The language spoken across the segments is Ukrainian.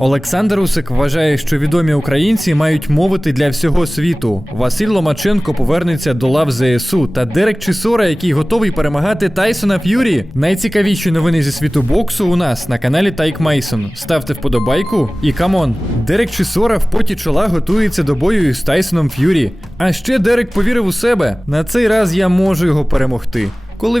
Олександр Усик вважає, що відомі українці мають мовити для всього світу. Василь Ломаченко повернеться до лав ЗСУ та Дерек Чісора, який готовий перемагати Тайсона Ф'юрі. Найцікавіші новини зі світу боксу у нас на каналі Тайк Мейсон. Ставте вподобайку і камон. Дерек Чісора в поті чола готується до бою із Тайсоном Ф'юрі. А ще Дерек повірив у себе. На цей раз я можу його перемогти. Коли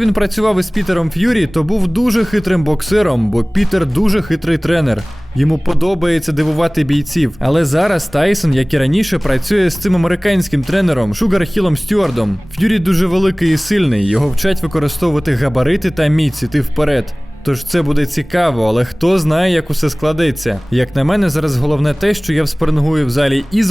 він працював із Пітером Ф'юрі, то був дуже хитрим боксером, бо Пітер дуже хитрий тренер. Йому подобається дивувати бійців. Але зараз Тайсон, як і раніше, працює з цим американським тренером Шугар Хілом Стюардом. Ф'юрі дуже великий і сильний, його вчать використовувати габарити та міць іти вперед. Тож це буде цікаво, але хто знає, як усе складеться. Як на мене, зараз головне те, що я вспрингую в залі і з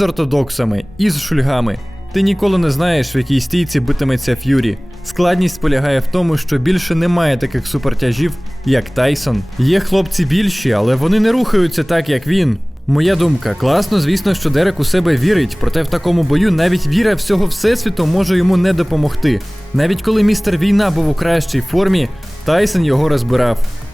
ортодоксами, і з шульгами. Ти ніколи не знаєш, в якій стійці битиметься Ф'юрі. Складність полягає в тому, що більше немає таких супертяжів, як Тайсон. Є хлопці більші, але вони не рухаються так, як він. Моя думка, класно, звісно, що Дерек у себе вірить, проте в такому бою навіть віра всього всесвіту може йому не допомогти. Навіть коли містер війна був у кращій формі, Тайсон його розбирав.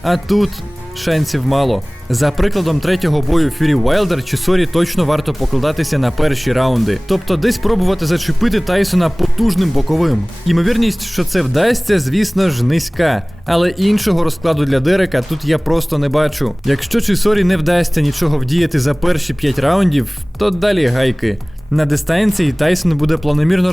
А тут шансів мало. За прикладом третього бою Фюрі Уайлдер чи Сорі точно варто покладатися на перші раунди, тобто десь пробувати зачепити Тайсона потужним боковим. Імовірність, що це вдасться, звісно ж, низька. Але іншого розкладу для Дерека тут я просто не бачу. Якщо Чисорі не вдасться нічого вдіяти за перші 5 раундів, то далі гайки. На дистанції Тайсон буде планомірно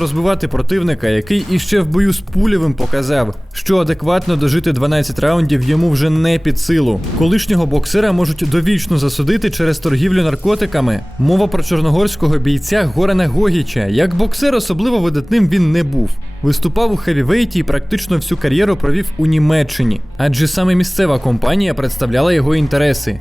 розбивати противника, який іще в бою з пулєвим показав, що адекватно дожити 12 раундів йому вже не під силу. Колишнього боксера можуть довічно засудити через торгівлю наркотиками. Мова про чорногорського бійця Горана Гогіча. Як боксер особливо видатним він не був. Виступав у хевівейті і практично всю кар'єру провів у Німеччині, адже саме місцева компанія представляла його інтереси.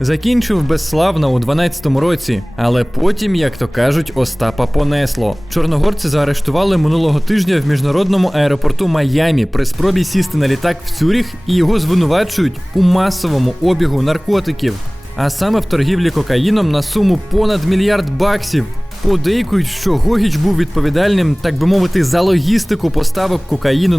Закінчив безславно у 12-му році, але потім, як то кажуть, Остапа понесло. Чорногорці заарештували минулого тижня в міжнародному аеропорту Майамі при спробі сісти на літак в Цюріх і його звинувачують у масовому обігу наркотиків, а саме в торгівлі кокаїном на суму понад мільярд баксів. Подейкують, що Гогіч був відповідальним, так би мовити, за логістику поставок кокаїну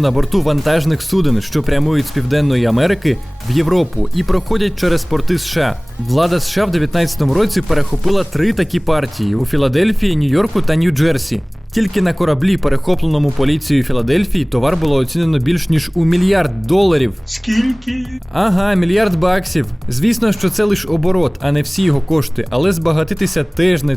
на борту вантажних суден, що прямують з Південної Америки в Європу і проходять через порти США. Влада США в 19-му році перехопила три такі партії у Філадельфії, Нью-Йорку та Нью-Джерсі. Тільки на кораблі, перехопленому поліцією Філадельфії, товар було оцінено більш ніж у мільярд доларів. Скільки? Ага, мільярд баксів. Звісно, що це лише оборот, а не всі його кошти, але збагатитися теж на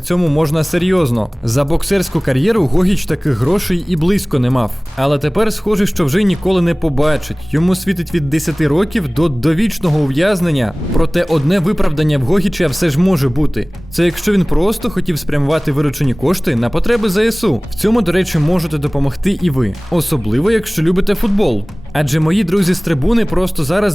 цьому можна серйозно. За боксерську кар'єру Гогіч таких грошей і близько не мав. Але тепер схоже, що вже ніколи не побачить. Йому світить від 10 років до довічного ув'язнення. Проте одне виправдання в Гогіча все ж може бути. Це якщо він просто хотів спрямувати виручені кошти на потреби ЗСУ. В цьому, до речі, можете допомогти і ви, особливо якщо любите футбол. Адже мої друзі з трибуни просто зараз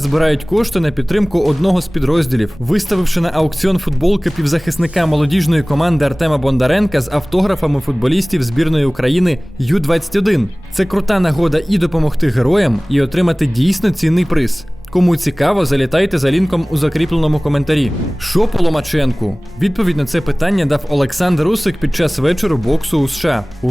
збирають кошти на підтримку одного з підрозділів, виставивши на аукціон футболки півзахисника молодіжної команди Артема Бондаренка з автографами футболістів збірної України Ю-21. Це крута нагода і допомогти героям, і отримати дійсно цінний приз. Кому цікаво, залітайте за лінком у закріпленому коментарі. Що по Ломаченку? Відповідь на це питання дав Олександр Усик під час вечору боксу у США. У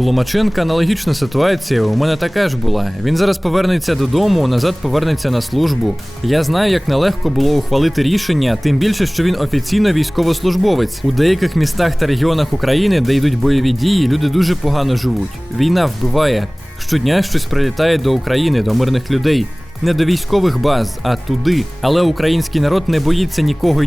Ломаченка аналогічна ситуація. У мене така ж була. Він зараз повернеться додому, назад повернеться на службу. Я знаю, як нелегко було ухвалити рішення, тим більше, що він офіційно військовослужбовець. У деяких містах та регіонах України, де йдуть бойові дії, люди дуже погано живуть. Війна вбиває. Щодня щось прилітає до України, до мирних людей. Не до військових баз, а туди. Але український народ не боїться нікого і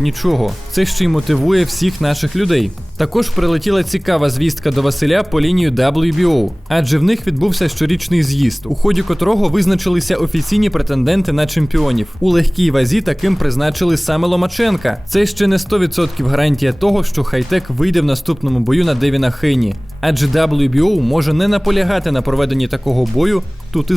нічого. Це ще й мотивує всіх наших людей. Також прилетіла цікава звістка до Василя по лінію WBO, адже в них відбувся щорічний з'їзд, у ході котрого визначилися офіційні претенденти на чемпіонів. У легкій вазі таким призначили саме Ломаченка. Це ще не 100% гарантія того, що хайтек вийде в наступному бою на Девіна Хейні. Адже WBO може не наполягати на проведенні такого бою тут і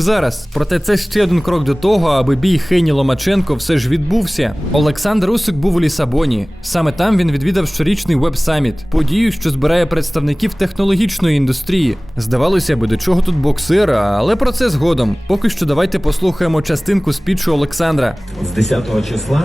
зараз. Проте це ще один крок до того, аби бій Хейні Ломаченко все ж відбувся. Олександр Усик був у Лісабоні. Саме там він відвідав щорічний веб-саміт, подію, що збирає представників технологічної індустрії. Здавалося би, до чого тут боксера, але про це згодом. Поки що давайте послухаємо частинку спічу Олександра. З 10 числа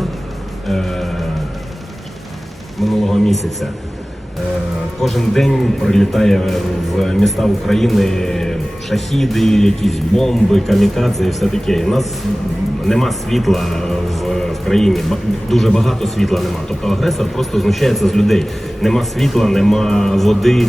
е- минулого місяця Кожен день прилітає в міста України шахіди, якісь бомби, камікадзе і все таке. У нас нема світла в, країні, дуже багато світла нема. Тобто агресор просто знущається з людей. Нема світла, нема води,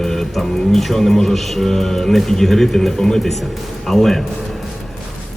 е, там нічого не можеш е, не підігріти, не помитися. Але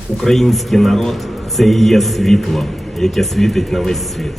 український народ це і є світло, яке світить на весь світ.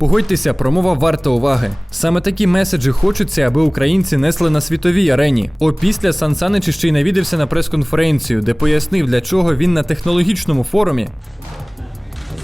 Погодьтеся, промова варта уваги. Саме такі меседжі хочуться, аби українці несли на світовій арені. Опісля Сан Санич ще й навідався на прес-конференцію, де пояснив, для чого він на технологічному форумі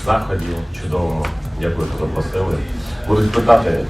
заході чудовому, дякую, що запросили. Будуть питати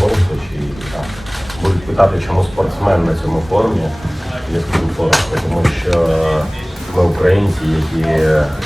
коротко чи там, будуть питати, чому спортсмен на цьому форумі. Я скажу коротко, тому що ми українці, які,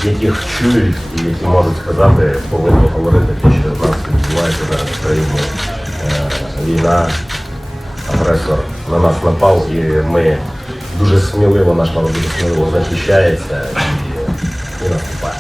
яких чують і які можуть сказати, повинні говорити те, що в нас відбувається зараз в країні. Е, Війна, агресор на нас напав, і ми дуже сміливо, наш народ дуже сміливо захищається і, і наступає.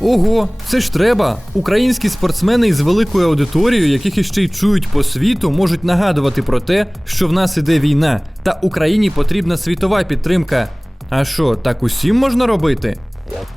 Ого, це ж треба. Українські спортсмени із великою аудиторією, яких іще й чують по світу, можуть нагадувати про те, що в нас іде війна, та Україні потрібна світова підтримка. А що, так усім можна робити?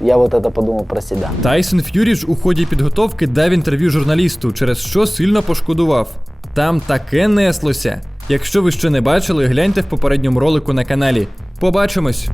Я, вот это подумав про себе. Тайсон Ф'юріч у ході підготовки дав інтерв'ю журналісту, через що сильно пошкодував. Там таке неслося. Якщо ви ще не бачили, гляньте в попередньому ролику на каналі. Побачимось!